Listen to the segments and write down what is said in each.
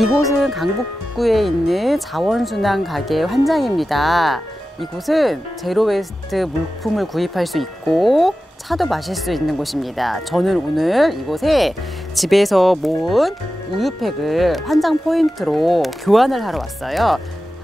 이곳은 강북구에 있는 자원순환 가게 환장입니다. 이곳은 제로웨스트 물품을 구입할 수 있고 차도 마실 수 있는 곳입니다. 저는 오늘 이곳에 집에서 모은 우유팩을 환장 포인트로 교환을 하러 왔어요.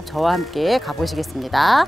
저와 함께 가보시겠습니다.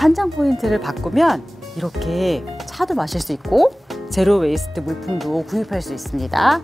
환장 포인트를 바꾸면 이렇게 차도 마실 수 있고 zero waste 물품도 구입할 수 있습니다.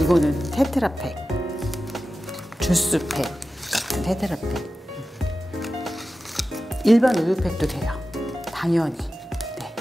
이거는 테트라팩, 주스팩 같은 테트라팩. 일반 우유팩도 돼요. 당연히. 네.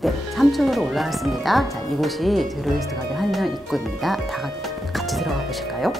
네, 3층으로 올라왔습니다. 자, 이곳이 zero waste 가게 한장 입구입니다. 다 같이 들어가 보실까요?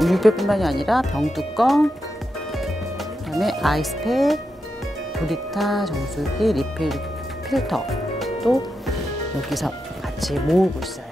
우유팩뿐만이 아니라 병뚜껑, 그다음에 아이스팩, 브리타 정수기, 리필 필터도 여기서 같이 모으고 있어요.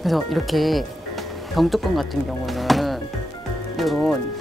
그래서 이렇게 병뚜껑 같은 경우는 이런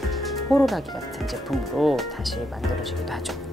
호루라기 같은 제품으로 다시 만들어지기도 하죠.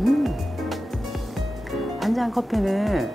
음. 한잔 커피는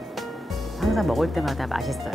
항상 먹을 때마다 맛있어요.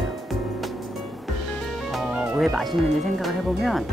어, 왜 맛있는지 생각을 해보면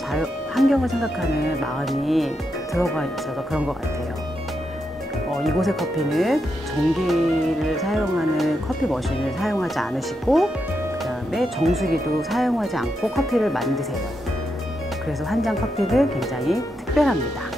자유, 환경을 생각하는 마음이 들어가 있어서 그런 것 같아요. 어, 이곳의 커피는 전기를 사용하는 커피 머신을 사용하지 않으시고 그 다음에 정수기도 사용하지 않고 커피를 만드세요. 그래서 한 잔 커피는 굉장히 특별합니다.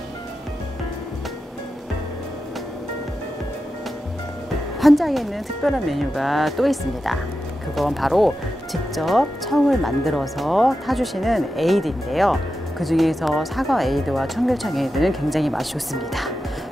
환장에는 특별한 메뉴가 또 있습니다. 그건 바로 직접 청을 만들어서 타주시는 에이드인데요. 그 중에서 사과 에이드와 청귤청 에이드는 굉장히 맛이 좋습니다.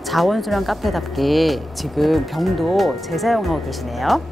자원순환 카페답게 지금 병도 재사용하고 계시네요.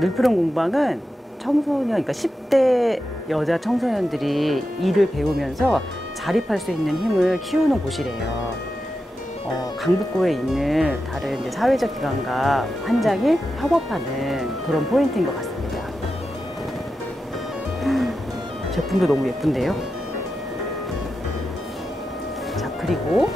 밀프롬 공방은 청소년, 그러니까 10대 여자 청소년들이 일을 배우면서 자립할 수 있는 힘을 키우는 곳이래요. 어, 강북구에 있는 다른 이제 사회적 기관과 환장이 협업하는 그런 포인트인 것 같습니다. 제품도 너무 예쁜데요? 자, 그리고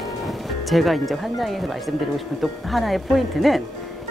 제가 이제 환장에서 말씀드리고 싶은 또 하나의 포인트는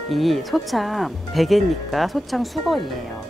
이 소창 베개니까 소창 수건이에요.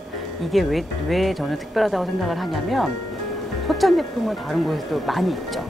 이게 왜, 왜 저는 특별하다고 생각을 하냐면 소창 제품은 다른 곳에서도 많이 있죠.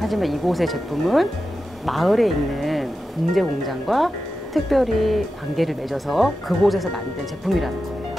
하지만 이곳의 제품은 마을에 있는 공제 공장과 특별히 관계를 맺어서 그곳에서 만든 제품이라는 거예요.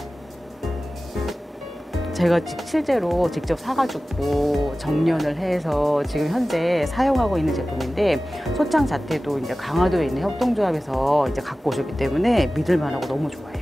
제가 실제로 직접 사가지고 정련을 해서 지금 현재 사용하고 있는 제품인데 소창 자태도 이제 강화도에 있는 협동조합에서 이제 갖고 오셨기 때문에 믿을 만하고 너무 좋아요.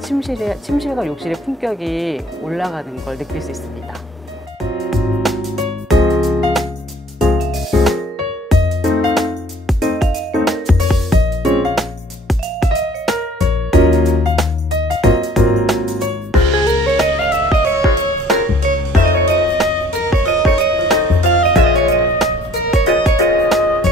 침실에 침실과 욕실의 품격이 올라가는 걸 느낄 수 있습니다.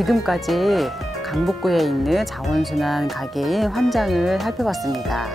지금까지 강북구에 있는 자원순환 가게인 환장을 살펴봤습니다.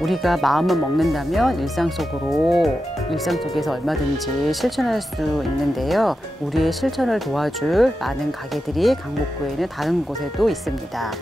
우리가 마음을 먹는다면 일상 속으로 일상 속에서 얼마든지 실천할 수 있는데요. 우리의 실천을 도와줄 많은 가게들이 강북구에는 다른 곳에도 있습니다.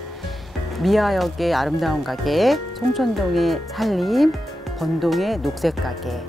미아역의 아름다운 가게, 송천동의 살림, 번동의 녹색 가게,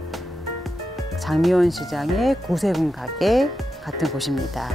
장미원 시장의 고세군 가게 같은 곳입니다.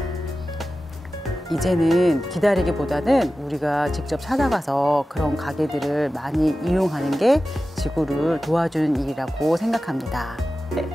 이제는 기다리기보다는 우리가 직접 찾아가서 그런 가게들을 많이 이용하는 게 지구를 도와주는 일이라고 생각합니다. 네.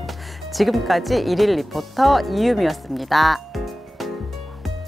지금까지 일일 리포터 이유미였습니다.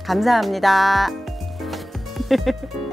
감사합니다.